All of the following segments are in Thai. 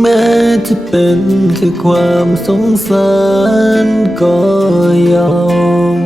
แม้จะเป็นแค่ความสงสารก็ยอม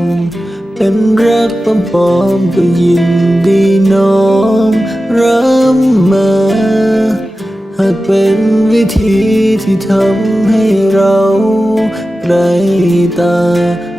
เป็นรักปลอมๆก็ยินดีน้อมรับมา หากเป็นวิธีที่ทำให้เรา ไรตา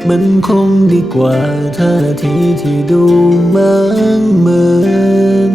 มันคงดีกว่าท่าทีที่ดูมั่งเหมือน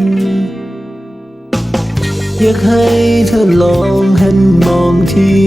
อยากให้เธอลองหันมองที่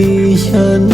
ฉัน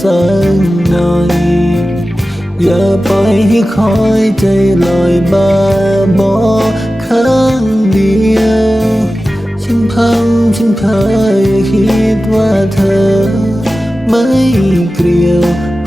สักหน่อย อย่าปล่อยให้คอยใจลอยบ้าบอข้างเดียว ฉันพังฉันพายคิดว่า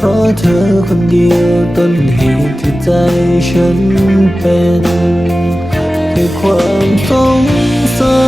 เพราะเธอคนเดียวต้นเหตุที่ใจฉันเป็นที่ความสงสา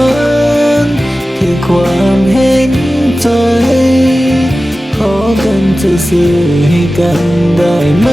รที่ความเห็นใจ ขอกันจะสื่อให้กันได้ไหม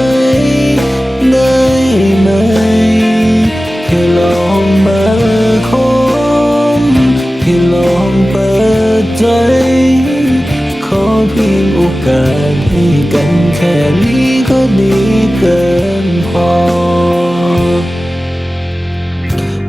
เพียงโอกาสให้กันแค่นี้ก็ดีเกินพอ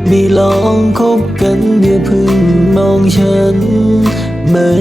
ไม่ลองคบกันเดี๋ยวพึ่งมองฉันไม่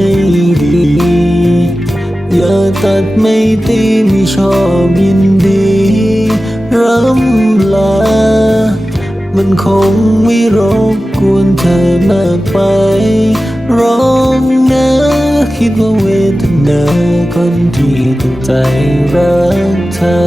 ดี อย่าตัดไม่ตีไม่ชอบยินดีรำลา มันคงไม่รบกวนเธอมากไปรอ คิดว่าเวทนาคนที่ตั้งใจรักเธอ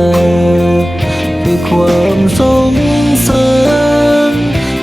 แค่ความสงสาร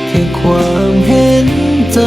แค่ความเห็นใจ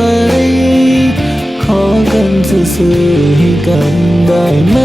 ขอกันซื่อๆให้กันได้ไหม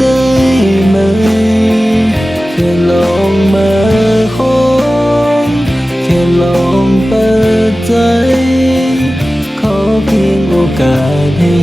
ได้ไหมแค่ลองมาคมแค่ลองเปิดใจ ขอเพียงโอกาสให้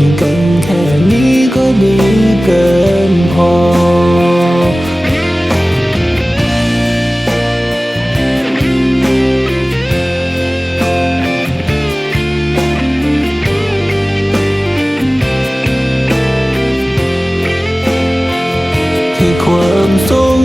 ให้ความสง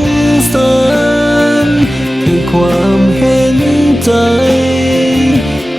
สารให้ความเห็นใจ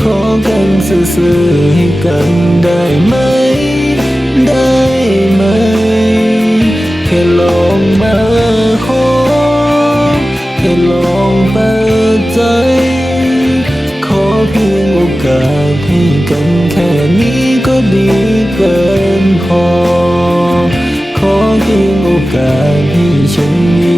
ขอกันซื่อๆให้กันได้ไหม